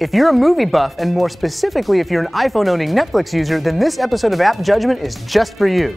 If you're a movie buff, and more specifically if you're an iPhone owning Netflix user, then this episode of App Judgment is just for you.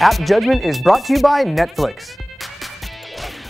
App Judgment is brought to you by Netflix.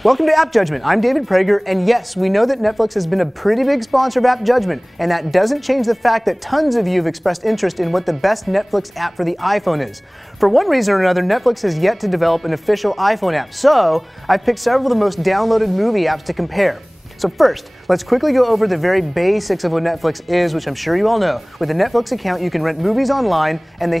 Welcome to App Judgment. I'm David Prager, and yes, we know that Netflix has been a pretty big sponsor of App Judgment, and that doesn't change the fact that tons of you have expressed interest in what the best Netflix app for the iPhone is. For one reason or another, Netflix has yet to develop an official iPhone app, so I've picked several of the most downloaded movie apps to compare. So first, let's quickly go over the very basics of what Netflix is, which I'm sure you all know. With a Netflix account, you can rent movies online and they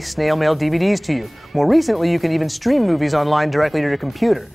snail mail DVDs to you. More recently, you can even stream movies online directly to your computer.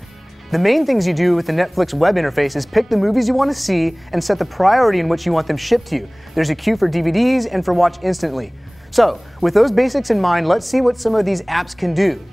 The main things you do with the Netflix web interface is pick the movies you want to see and set the priority in which you want them shipped to you. There's a queue for DVDs and for watch instantly. So, with those basics in mind, let's see what some of these apps can do.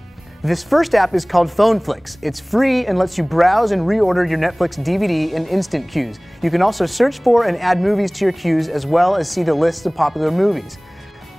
This first app is called PhoneFlicks. It's free and lets you browse and reorder your Netflix DVD and instant queues. You can also search for and add movies to your queues as well as see the list of popular movies.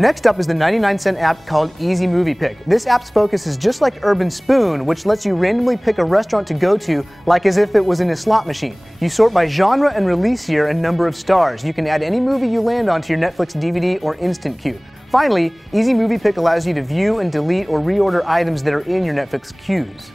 Next up is the 99 cent app called Easy Movie Pick. This app's focus is just like Urban Spoon, which lets you randomly pick a restaurant to go to like as if it was in a slot machine. You sort by genre and release year and number of stars. You can add any movie you land on to your Netflix DVD or instant queue. Finally, Easy Movie Pick allows you to view and delete or reorder items that are in your Netflix queues.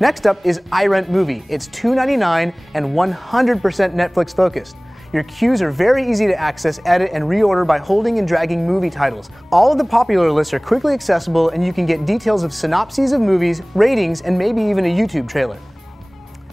Next up is iRent Movie. It's $2.99 and 100% Netflix focused. Your queues are very easy to access, edit, and reorder by holding and dragging movie titles. All of the popular lists are quickly accessible, and you can get details of synopses of movies, ratings, and maybe even a YouTube trailer.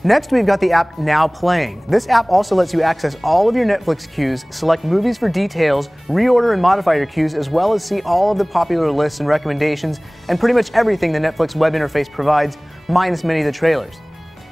Next, we've got the app Now Playing. This app also lets you access all of your Netflix queues, select movies for details, reorder and modify your queues, as well as see all of the popular lists and recommendations, and pretty much everything the Netflix web interface provides, minus many of the trailers.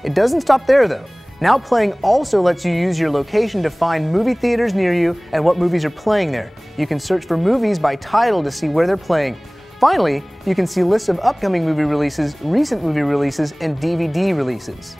It doesn't stop there though. Now Playing also lets you use your location to find movie theaters near you and what movies are playing there. You can search for movies by title to see where they're playing. Finally, you can see lists of upcoming movie releases, recent movie releases, and DVD releases.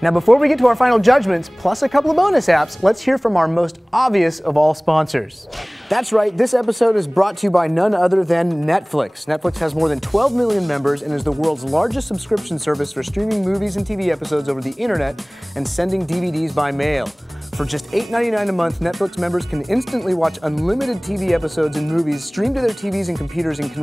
Now, before we get to our final judgments, plus a couple of bonus apps, let's hear from our most obvious of all sponsors. That's right, this episode is brought to you by none other than Netflix. Netflix has more than 12 million members and is the world's largest subscription service for streaming movies and TV episodes over the internet and sending DVDs by mail. For just $8.99 a month, Netflix members can instantly watch unlimited TV episodes and movies streamed to their TVs and computers and can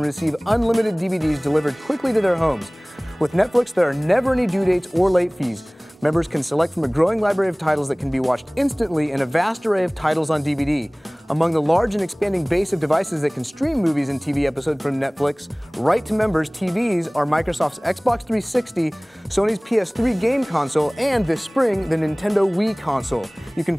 receive unlimited DVDs delivered quickly to their homes. With Netflix, there are never any due dates or late fees. Members can select from a growing library of titles that can be watched instantly and a vast array of titles on DVD. Among the large and expanding base of devices that can stream movies and TV episodes from Netflix, right to members TVs are Microsoft's Xbox 360, Sony's PS3 game console, and this spring, the Nintendo Wii console. You can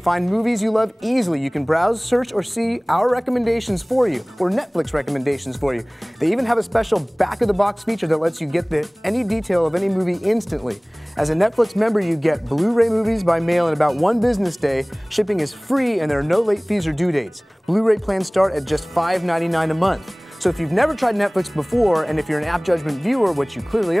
find movies you love easily. You can browse, search, or see our recommendations for you, or Netflix recommendations for you. They even have a special back of the box feature that lets you get the, any detail of any movie instantly. As a Netflix member, you get Blu-ray movies by mail in about one business day. Shipping is free and there are no late fees or due dates. Blu-ray plans start at just $5.99 a month. So if you've never tried Netflix before, and if you're an App Judgment viewer, which you clearly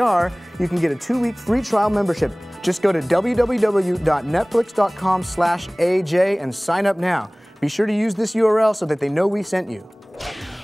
are, you can get a two-week free trial membership. Just go to www.netflix.com slash AJ and sign up now. Be sure to use this URL so that they know we sent you.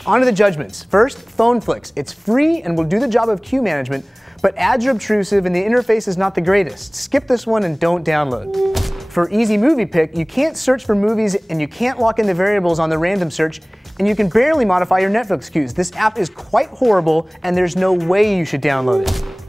On to the judgments. First, PhoneFlicks. It's free and will do the job of queue management, but ads are obtrusive and the interface is not the greatest. Skip this one and don't download. For Easy Movie Pick, you can't search for movies and you can't lock in the variables on the random search, and you can barely modify your Netflix queues. This app is quite horrible and there's no way you should download it.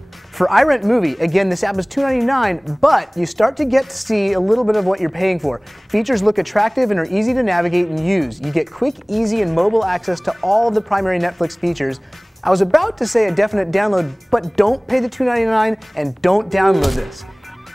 For iRent Movie, again, this app is $2.99, but you start to get to see a little bit of what you're paying for. Features look attractive and are easy to navigate and use. You get quick, easy, and mobile access to all of the primary Netflix features, I was about to say a definite download, but don't pay the $2.99 and don't download this.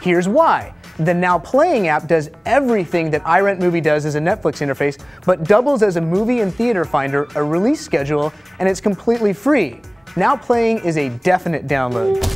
Here's why. The Now Playing app does everything that iRent Movie does as a Netflix interface, but doubles as a movie and theater finder, a release schedule, and it's completely free. Now Playing is a definite download.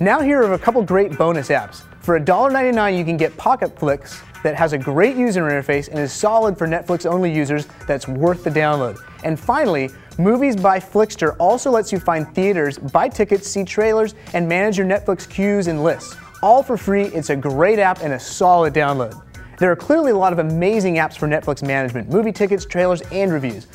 Now here are a couple great bonus apps. For $1.99 you can get Pocketflix that has a great user interface and is solid for Netflix only users that's worth the download. And finally, Movies by Flixster also lets you find theaters, buy tickets, see trailers, and manage your Netflix queues and lists. All for free, it's a great app and a solid download. There are clearly a lot of amazing apps for Netflix management, movie tickets, trailers, and reviews.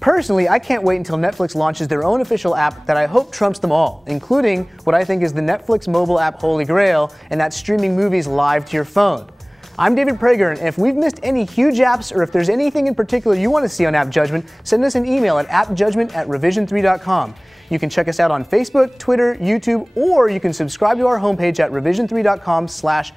Personally, I can't wait until Netflix launches their own official app that I hope trumps them all, including what I think is the Netflix mobile app Holy Grail, and that's streaming movies live to your phone. I'm David Prager, and if we've missed any huge apps or if there's anything in particular you want to see on App Judgment, send us an email at appjudgment at revision3.com. You can check us out on Facebook, Twitter, YouTube, or you can subscribe to our homepage at revision3.com slash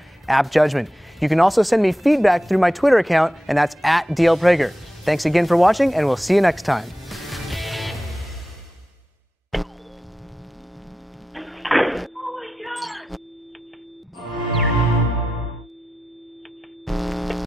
appjudgment. You can also send me feedback through my Twitter account, and that's at DLPrager. Thanks again for watching, and we'll see you next time.